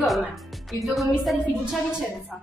Gomme, il tuo gommista di fiducia a Vicenza.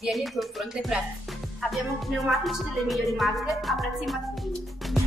Vieni il tuo fronte presto. Abbiamo pneumatici delle migliori marche a prezzi imbattibili.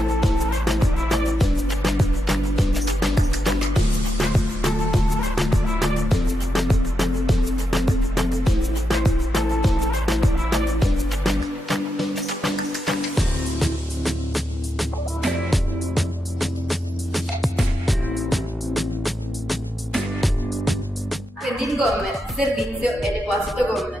Gomme, servizio e deposito gomme.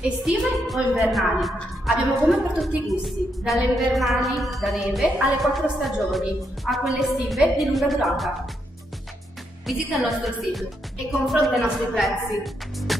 Estive o invernali? Abbiamo gomme per tutti i gusti, dalle invernali da neve alle quattro stagioni, a quelle estive di lunga durata. Visita il nostro sito. E confronta i nostri prezzi.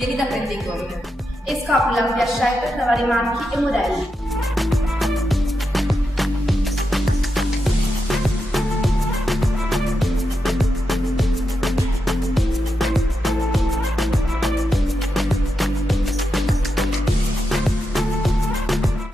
Vieni da Pendin Gomme. E scopri l'ampia scelta tra vari marchi e modelli.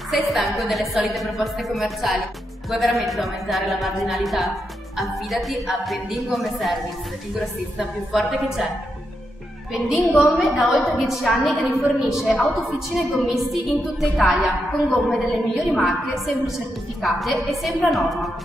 Sei stanco delle solite proposte commerciali? Vuoi veramente aumentare la marginalità? Affidati a Pendin Gomme Service, il grossista più forte che c'è. Pendin Gomme da oltre 10 anni rifornisce autofficine e gommisti in tutta Italia, con gomme delle migliori marche, sempre certificate e sempre a norma.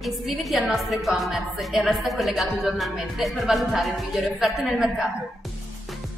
Iscriviti al nostro e-commerce e resta collegato giornalmente per valutare le migliori offerte nel mercato.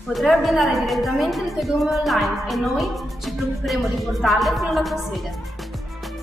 Potrai ordinare direttamente le tue gomme online e noi ci preoccuperemo di portarle fino alla tua sede.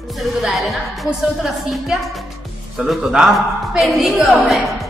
Un saluto da Elena. Un saluto da Silvia. Saluto da Pendin Gomme!